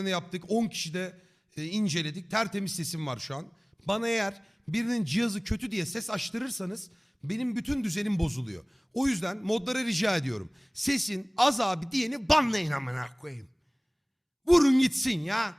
Yaptık. 10 kişi de e, inceledik. Tertemiz sesim var şu an. Bana eğer birinin cihazı kötü diye ses açtırırsanız benim bütün düzenim bozuluyor. O yüzden modlara rica ediyorum. Sesin az abi diyeni banlayın amına koyayım. Vurun gitsin ya.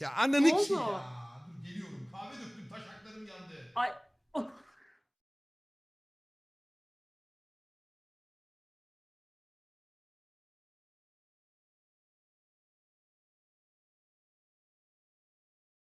Ya ananı Ne ki oldu? ya. Dur geliyorum. Kahve döktüm taşaklarım yandı. Ay.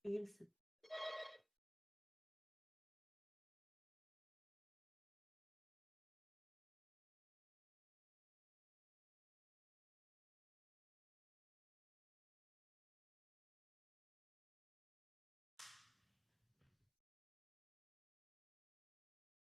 İyi misin?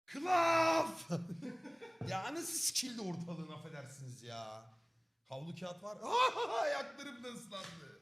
Klaf! ya nasıl sikildi ortalığın affedersiniz ya. Havlu kağıt var. Ayaklarım da ıslandı.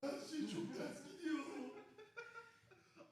Her şey çok ters gidiyor.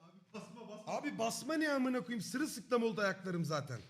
Abi basma basma. Abi basma ne amına koyayım sırılsıklam oldu ayaklarım zaten.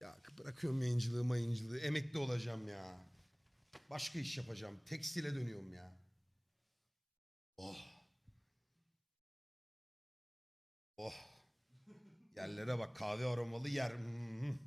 Ya bırakıyorum yayıncılığı mayıncılığı emekli olacağım ya. Başka iş yapacağım. Tekstile dönüyorum ya. Oh. Oh. Yerlere bak kahve aromalı yer. Hmm.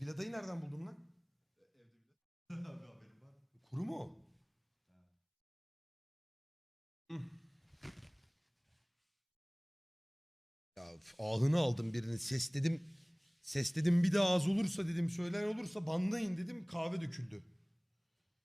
Viladayı nereden buldun lan? Abi haberim var. Kuru mu o? Hı. Ya f- ahını aldım birinin ses dedim. Ses dedim bir daha az olursa dedim söyleyen olursa banlayın dedim kahve döküldü.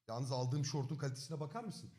Yalnız aldığım şortun kalitesine bakar mısın?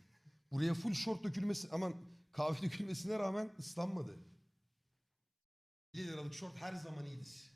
Buraya full şort dökülmesi aman kahve dökülmesine rağmen ıslanmadı. 1 liralık şort her zaman iyidir.